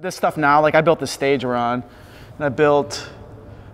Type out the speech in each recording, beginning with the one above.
This stuff now, like I built the stage we're on, and I built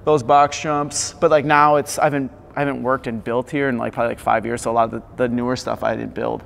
those box jumps, but like now it's, I haven't, I haven't worked and built here in like probably like five years, so a lot of the, the newer stuff I didn't build.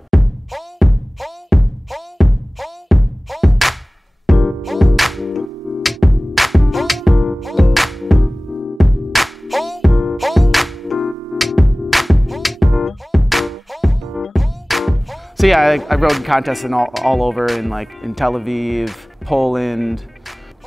So yeah, I, I rode contests in all, all over in like in Tel Aviv, Poland,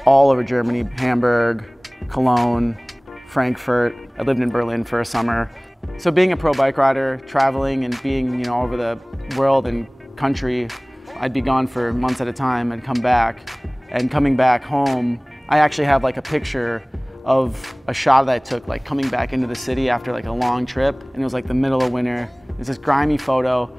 all over Germany, Hamburg, Cologne, Frankfurt. I lived in Berlin for a summer. So being a pro bike rider, traveling and being you know all over the world and country, I'd be gone for months at a time and come back. And coming back home, I actually have like a picture of a shot that I took like coming back into the city after like a long trip and it was like the middle of winter. It's this grimy photo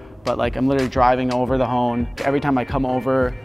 but like I'm literally driving over the Hoan. Every time I come over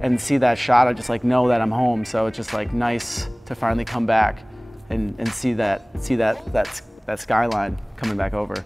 and see that shot, I just like know that I'm home. So it's just like nice to finally come back and, and see that see that that that skyline coming back over.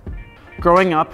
Growing up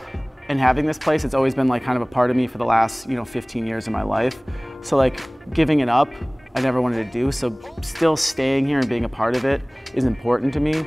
and having this place, it's always been like kind of a part of me for the last you know 15 years of my life. So like giving it up, I never wanted to do. So still staying here and being a part of it is important to me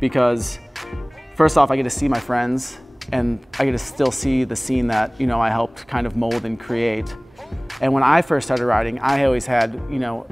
because first off, I get to see my friends and I get to still see the scene that, you know, I helped kind of mold and create. And when I first started riding, I always had, you know,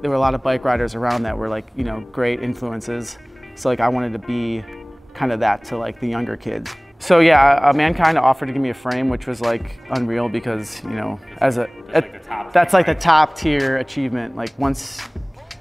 there were a lot of bike riders around that were like, you know, great influences. So like I wanted to be kind of that to like the younger kids. So yeah, Mankind offered to give me a frame, which was like unreal because, you know, as a, that's like, that's like the top tier achievement. Like once,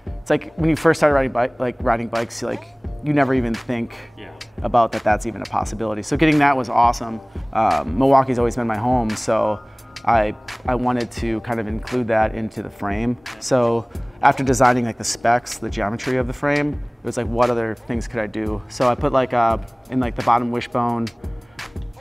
it's like when you first started riding bike, like riding bikes, like you never even think yeah. about that that's even a possibility. So getting that was awesome. Um, Milwaukee's always been my home, so I, I wanted to kind of include that into the frame. So after designing like the specs, the geometry of the frame, it was like what other things could I do? So I put like a, in like the bottom wishbone,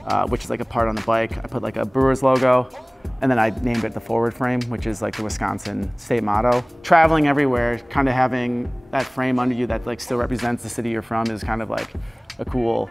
uh, which is like a part on the bike, I put like a Brewers logo, and then I named it the forward frame, which is like the Wisconsin state motto. Traveling everywhere, kind of having that frame under you that like still represents the city you're from is kind of like a cool,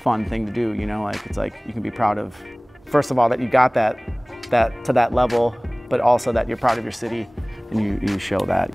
fun thing to do, you know? Like it's like you can be proud of, first of all, that you got that, that to that level, but also that you're proud of your city and you, you show that.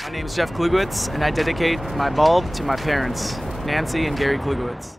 My name is Jeff Klugewicz and I dedicate my bulb to my parents, Nancy and Gary Klugewicz.